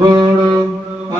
বড়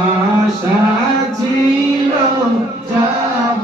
আশা ছিল যাব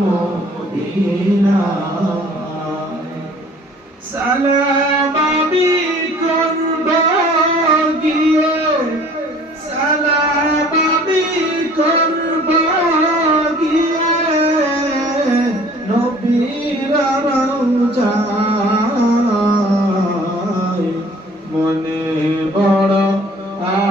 মদিনা সালাম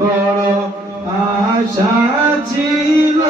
বড় আশা ছিল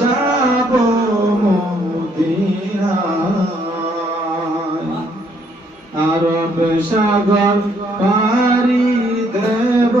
যাব আরব সাগর পারি দেব।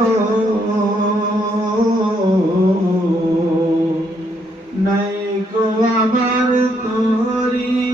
নাই গো আমার তোরি।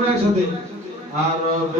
সবাই একসাথে আরব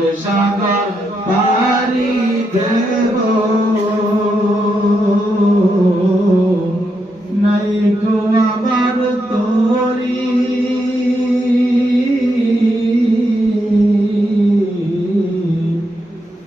পারি দেব। নাই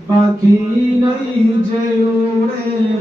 পাখি নাই যে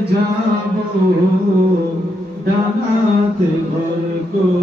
যাব। ডানাতে ভর করি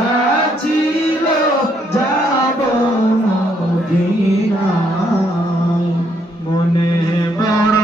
ইচ্ছা ছিল, যাব মদিনায়। মনে বড়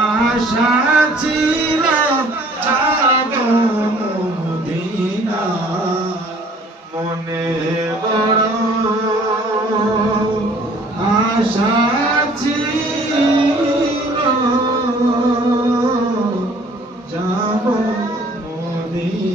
আশা ছিল, যাব মদিনায়। মনে বড় আশা ছিল, যাব মদিনায়।